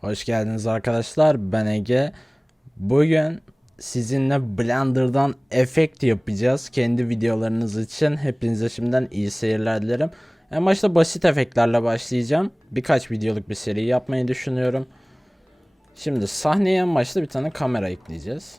Hoş geldiniz arkadaşlar. Ben Ege. Bugün sizinle Blender'dan efekt yapacağız. Kendi videolarınız için. Hepinize şimdiden iyi seyirler dilerim. En başta basit efektlerle başlayacağım. Birkaç videoluk bir seri yapmayı düşünüyorum. Şimdi sahneye en başta bir tane kamera ekleyeceğiz.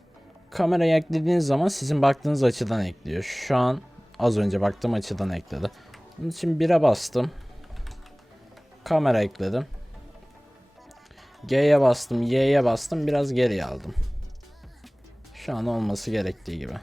Kamerayı eklediğiniz zaman sizin baktığınız açıdan ekliyor. Şu an az önce baktığım açıdan ekledi. Bunun için 1'e bastım. Kamera ekledim. G'ye bastım, Y'ye bastım, biraz geriye aldım. Şu an olması gerektiği gibi.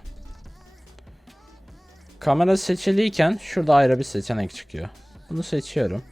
Kamera seçiliyken şurada ayrı bir seçenek çıkıyor. Bunu seçiyorum.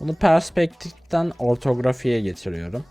Bunu perspektiften ortografiye getiriyorum.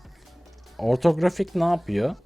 Ortografik ne yapıyor?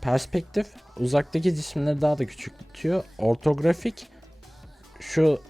Perspektif uzaktaki cisimleri daha da küçültüyor. Ortografik şu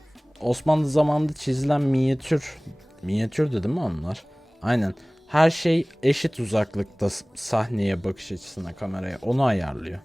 Osmanlı zamanında çizilen minyatür minyatürdü değil mi onlar? Aynen. Her şey eşit uzaklıkta sahneye bakış açısına kameraya onu ayarlıyor.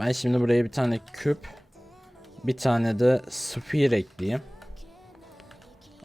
Ben şimdi buraya bir tane küp bir tane de sphere ekleyeyim.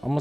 Ama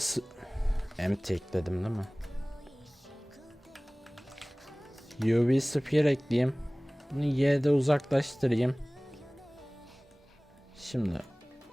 empty ekledim değil mi? UV sphere ekleyeyim. Bunu Y'de uzaklaştırayım. Şimdi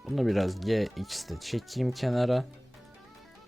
bunu biraz GX'de çekeyim kenara.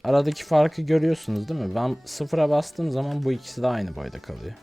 Aradaki farkı görüyorsunuz değil mi? Ben sıfıra bastığım zaman bu ikisi de aynı boyda kalıyor.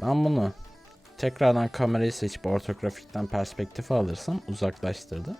Ben bunu tekrardan kamerayı seçip ortografikten perspektife alırsam uzaklaştırdı.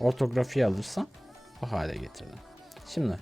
Ortografiyi alırsam o hale getirdi. Şimdi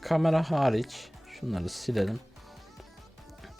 kamera hariç şunları silelim.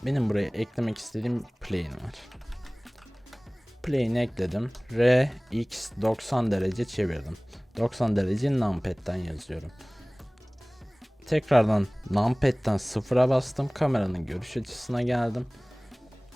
Benim buraya eklemek istediğim plane var. Plane'i ekledim. R, X 90 derece çevirdim. 90 derece numpad'den yazıyorum. Tekrardan numpad'den sıfıra bastım. Kameranın görüş açısına geldim.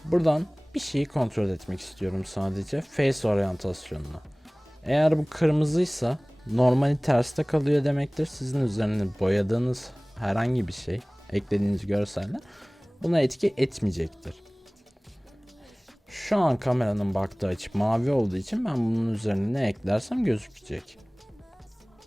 Buradan bir şeyi kontrol etmek istiyorum sadece. Face oryantasyonunu. Eğer bu kırmızıysa normali terste kalıyor demektir. Sizin üzerine boyadığınız herhangi bir şey, eklediğiniz görseller buna etki etmeyecektir. Şu an kameranın baktığı açı mavi olduğu için ben bunun üzerine ne eklersem gözükecek.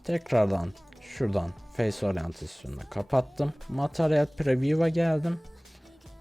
Tekrardan şuradan face oryantasyonunu kapattım. Material preview'a geldim.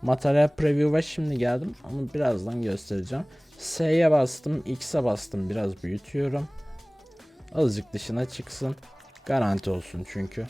Material preview'a şimdi geldim ama birazdan göstereceğim. S'ye bastım, X'e bastım biraz büyütüyorum. Azıcık dışına çıksın. Garanti olsun çünkü.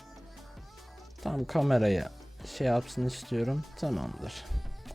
Tam kameraya şey yapsın istiyorum. Tamamdır.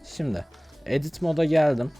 Şimdi edit moda geldim.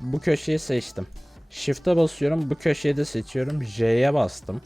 Bu köşeyi seçtim. Shift'e basıyorum. Bu köşeyi de seçiyorum. J'ye bastım.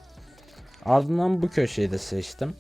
Ardından bu köşeyi de seçtim.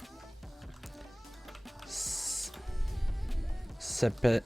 Sepe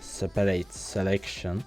separate selection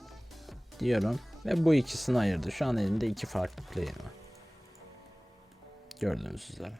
diyorum ve bu ikisini ayırdı. Şu an elimde iki farklı player var. Gördüğünüz üzere.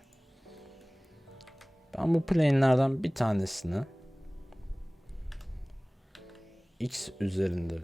Ben bu plane'lerden bir tanesini X üzerinde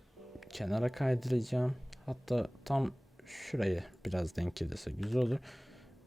kenara kaydıracağım. Hatta tam şuraya biraz denk gelirse güzel olur.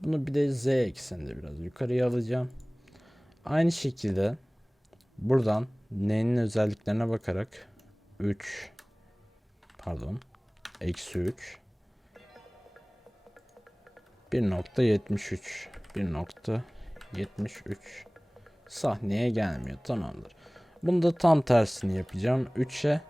Bunu bir de z ekseninde biraz yukarıya alacağım. Aynı şekilde buradan n'nin özelliklerine bakarak 3 pardon eksi 3 1.73 1.73 sahneye gelmiyor tamamdır. Bunu da tam tersini yapacağım. 3'e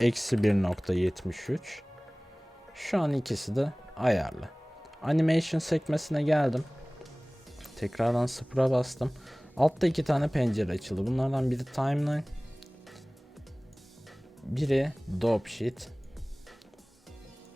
eksi 1.73 şu an ikisi de ayarlı. Animation sekmesine geldim. Tekrardan sıfıra bastım. Altta iki tane pencere açıldı. Bunlardan biri timeline. Biri dope sheet.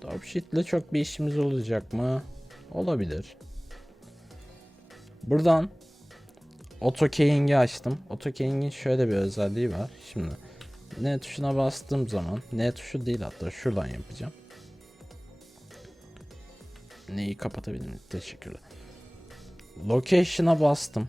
Dope sheet ile çok bir işimiz olacak mı? Olabilir. Buradan AutoKeying'i açtım. AutoKeying'in şöyle bir özelliği var. Şimdi N tuşuna bastığım zaman N tuşu değil hatta şuradan yapacağım. Neyi kapatabilirim? Teşekkürler. Location'a bastım.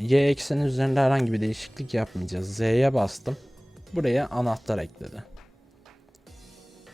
Y ekseni üzerinde herhangi bir değişiklik yapmayacağız. Z'ye bastım. Buraya anahtar ekledi.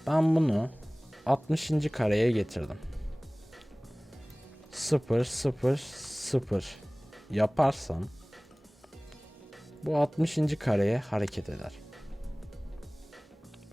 Ben bunu 60. kareye getirdim. 0 0 0 yaparsam bu 60. kareye hareket eder.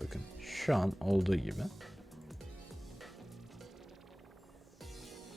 Bakın şu an olduğu gibi.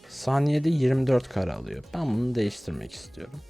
Saniyede 24 kare alıyor. Ben bunu değiştirmek istiyorum.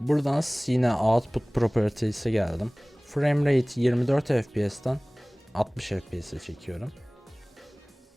Buradan yine output properties'e geldim. Frame rate 24 FPS'ten 60 FPS'e çekiyorum.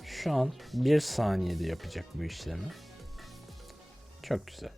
Şu an 1 saniyede yapacak bu işlemi. Çok güzel.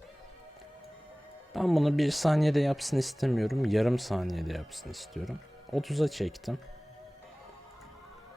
Ben bunu 1 saniyede yapsın istemiyorum. Yarım saniyede yapsın istiyorum. 30'a çektim.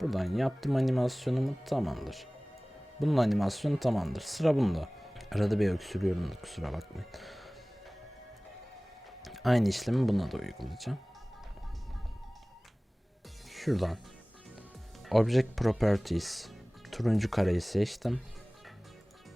Buradan yaptım animasyonumu tamamdır. Bunun animasyonu tamamdır. Sıra bunda. Arada bir öksürüyorum da kusura bakmayın. Aynı işlemi buna da uygulayacağım. Şuradan Object Properties turuncu kareyi seçtim.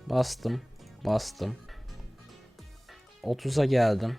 Bastım, bastım. 30'a geldim.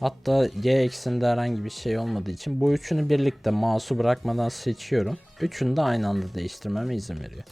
Hatta y ekseninde herhangi bir şey olmadığı için bu üçünü birlikte mouse'u bırakmadan seçiyorum. Üçünü de aynı anda değiştirmeme izin veriyor.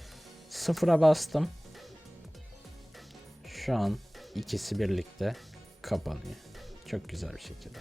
Sıfıra bastım. Şu an ikisi birlikte kapanıyor. Çok güzel bir şekilde.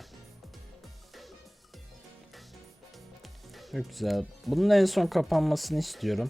Çok güzel. Bunun en son kapanmasını istiyorum.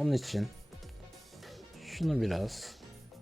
Onun için şunu biraz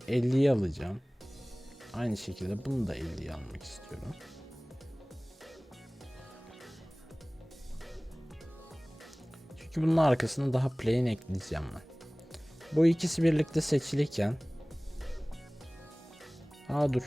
50'ye alacağım. Aynı şekilde bunu da 50'ye almak istiyorum. Çünkü bunun arkasına daha plain ekleyeceğim ben. Bu ikisi birlikte seçiliyken Aa dur.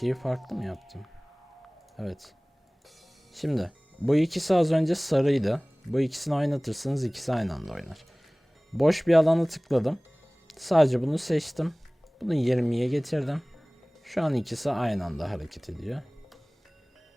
Şeyi farklı mı yaptım? Evet. Şimdi bu ikisi az önce sarıydı. Bu ikisini oynatırsanız ikisi aynı anda oynar. Boş bir alana tıkladım. Sadece bunu seçtim. Bunu 20'ye getirdim. Şu an ikisi aynı anda hareket ediyor.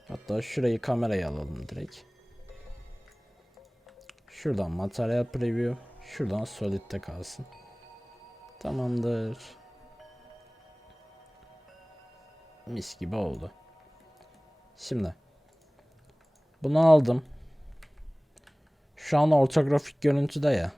Hatta şurayı kameraya alalım direkt. Şuradan Material Preview. Şuradan Solid'de kalsın. Tamamdır. Mis gibi oldu. Şimdi. Bunu aldım. Şu an ortografik görüntüde ya.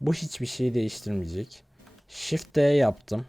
Bu hiçbir şeyi değiştirmeyecek. Shift D yaptım.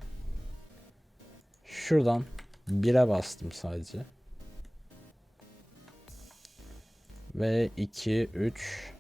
Şuradan 1'e bastım sadece. Ve 2 3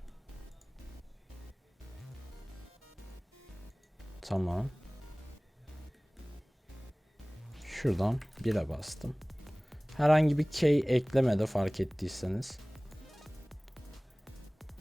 Tamam. Şuradan 1'e bastım. Herhangi bir key eklemedi fark ettiyseniz.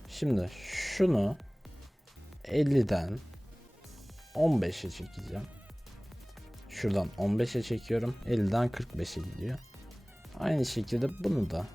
Şimdi şunu 50'den 15'e çekeceğim. Şuradan 15'e çekiyorum. 50'den 45'e gidiyor. Aynı şekilde bunu da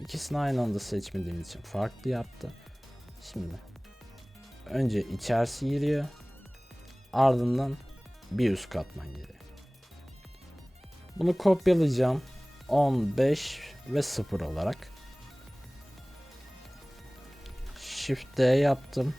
ikisini aynı anda seçmediğim için farklı yaptı. Şimdi önce içerisi giriyor. Ardından bir üst katman geliyor. Bunu kopyalayacağım. 15 ve 0 olarak. Shift D yaptım.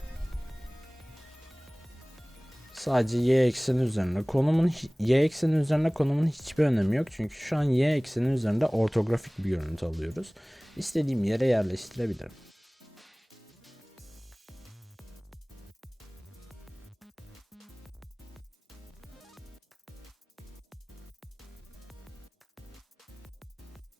Sadece y ekseni üzerine. Konumun y ekseni üzerine konumun hiçbir önemi yok. Çünkü şu an y ekseni üzerinde ortografik bir görüntü alıyoruz. İstediğim yere yerleştirebilirim.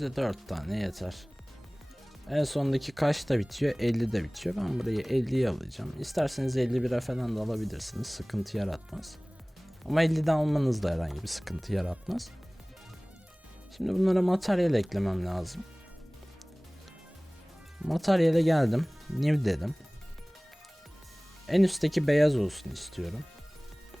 Bize 4 tane yeter. En sondaki kaç da bitiyor? 50 de bitiyor. Ben burayı 50'ye alacağım. İsterseniz 51'e falan da alabilirsiniz. Sıkıntı yaratmaz. Ama 50'den almanız da herhangi bir sıkıntı yaratmaz. Şimdi bunlara materyal eklemem lazım. Materyale geldim. New dedim. En üstteki beyaz olsun istiyorum.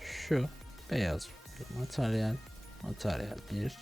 Şu beyaz materyal materyal 1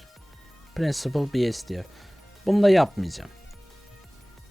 principal BSDF. Bunu da yapmayacağım.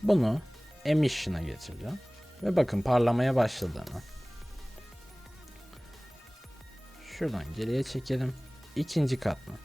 Bunu emission'a getireceğim. Ve bakın parlamaya başladı hemen. Şuradan geriye çekelim. İkinci katman.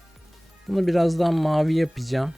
Bunu birazdan mavi yapacağım.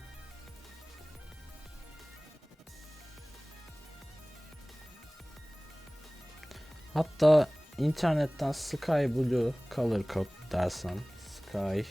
Hatta internetten Sky Blue Color Code dersen Sky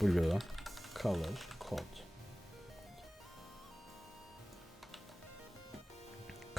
Blue Color Code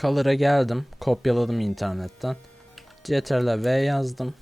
Color'a geldim. Kopyaladım internetten. Ctrl V yazdım.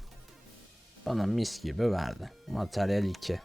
Bana mis gibi verdi. Materyal 2.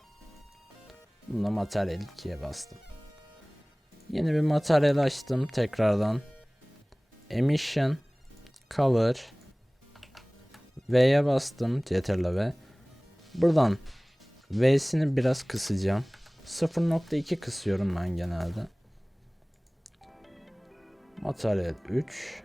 Bunda materyal 2'ye bastım. Yeni bir materyal açtım tekrardan. Emission Color. V'ye bastım. Ctrl V. Buradan V'sini biraz kısacağım. 0.2 kısıyorum ben genelde. Materyal 3.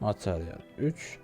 Materyal 3.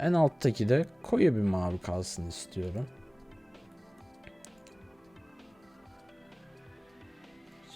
En alttaki de koyu bir mavi kalsın istiyorum.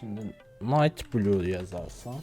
Şimdi Night Blue yazarsam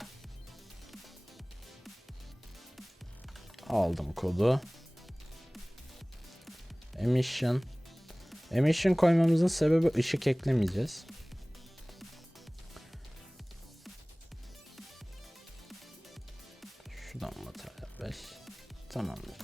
aldım kodu. Emission Emission koymamızın sebebi ışık eklemeyeceğiz. Şuradan materyal 5. Tamamdır.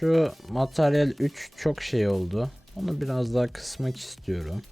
Şu materyal 3 çok şey oldu. Onu biraz daha kısmak istiyorum.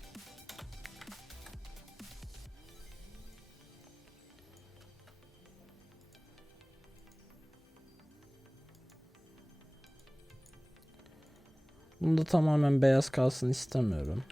Bunda tamamen beyaz kalsın istemiyorum.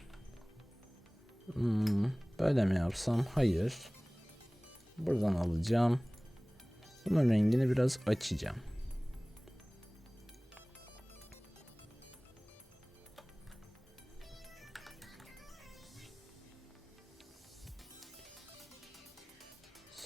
Hmm, böyle mi yapsam? Hayır. Buradan alacağım. Bunun rengini biraz açacağım.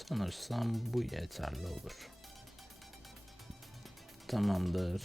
Sanırsam bu yeterli olur. Tamamdır.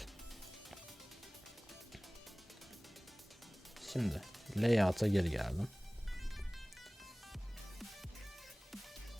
Şimdi layout'a geri geldim.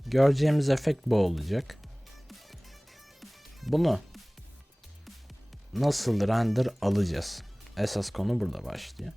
Göreceğimiz efekt bu olacak. Bunu nasıl render alacağız? Esas konu burada başlıyor.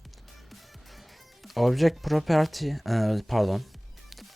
Object property, e, pardon,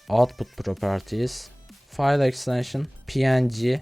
output properties, file extension, png,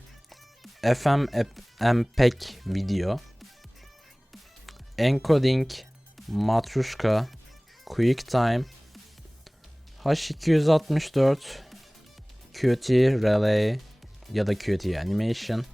fmpeg video, encoding, matruşka, QuickTime, H264, Qt Relay ya da Qt Animation.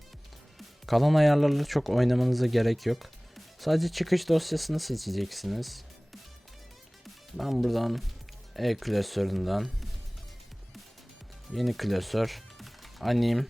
Kalan ayarlarla çok oynamanıza gerek yok. Sadece çıkış dosyasını seçeceksiniz. Ben buradan E klasöründen yeni klasör anim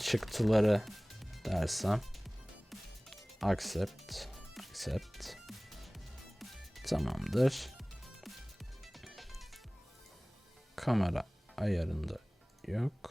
çıktıları dersem accept accept tamamdır. Kamera ayarında yok.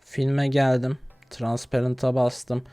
Filme geldim. Transparent'a bastım.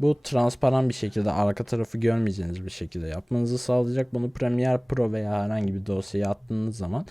Bu transparan bir şekilde arka tarafı görmeyeceğiniz bir şekilde yapmanızı sağlayacak. Bunu Premiere Pro veya herhangi bir dosyaya attığınız zaman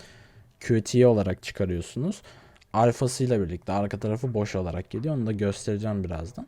QT olarak çıkarıyorsunuz. Alfasıyla birlikte arka tarafı boş olarak geliyor. Onu da göstereceğim birazdan.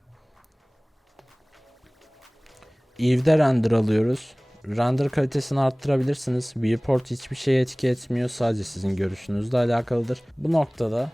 Eve'de render alıyoruz. Render kalitesini arttırabilirsiniz. Viewport hiçbir şeye etki etmiyor. Sadece sizin görüşünüzle alakalıdır. Bu noktada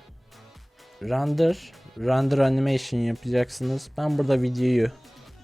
render, render animation yapacaksınız. Ben burada videoyu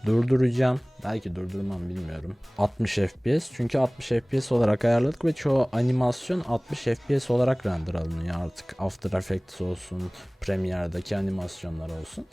durduracağım. Belki durdurmam bilmiyorum. 60 FPS. Çünkü 60 FPS olarak ayarladık ve çoğu animasyon 60 FPS olarak render alınıyor artık. After Effects olsun, Premiere'daki animasyonlar olsun.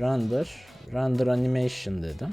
Render, render animation dedim.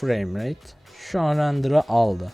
Frame rate. Şu an render'ı aldı.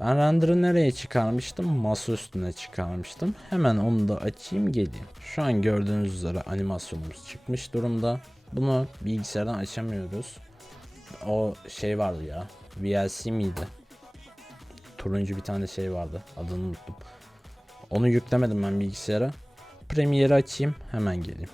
Ben render'ı nereye çıkarmıştım? Masa üstüne çıkarmıştım. Hemen onu da açayım geleyim. Şu an gördüğünüz üzere animasyonumuz çıkmış durumda. Bunu bilgisayardan açamıyoruz. O şey vardı ya. VLC miydi? Turuncu bir tane şey vardı. Adını unuttum. Onu yüklemedim ben bilgisayara. Premiere'i açayım hemen geleyim.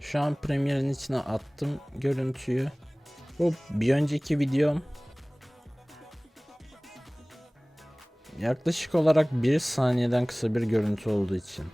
Şu an Premiere'in içine attım görüntüyü. Bu bir önceki videom. Yaklaşık olarak bir saniyeden kısa bir görüntü olduğu için.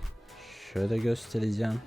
Şöyle göstereceğim.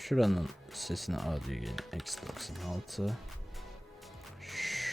Şuranın sesini audio gelin X96.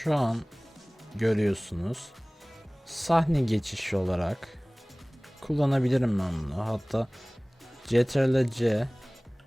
Şu an görüyorsunuz. Sahne geçişi olarak kullanabilirim ben bunu. Hatta CTRL C,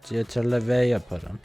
CTRL V yaparım.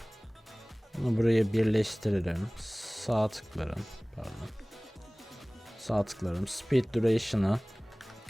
Bunu buraya birleştiririm. Sağ tıklarım. Pardon. Sağ tıklarım. Speed duration'ı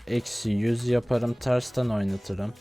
eksi 100 yaparım. Tersten oynatırım.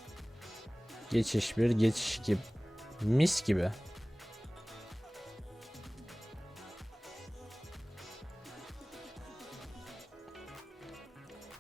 Geçiş bir, geçiş gibi. Mis gibi.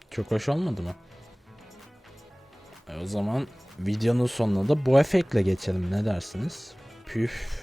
Çok hoş olmadı mı? E o zaman videonun sonuna da bu efektle geçelim ne dersiniz? Püf.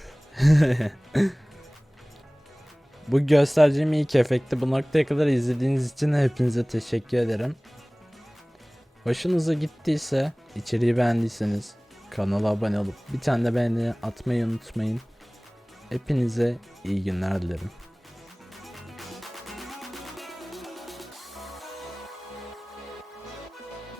Bu göstereceğim ilk efekti bu noktaya kadar izlediğiniz için hepinize teşekkür ederim. Hoşunuza gittiyse, içeriği beğendiyseniz kanala abone olup bir tane de beğeni atmayı unutmayın. Hepinize iyi günler dilerim.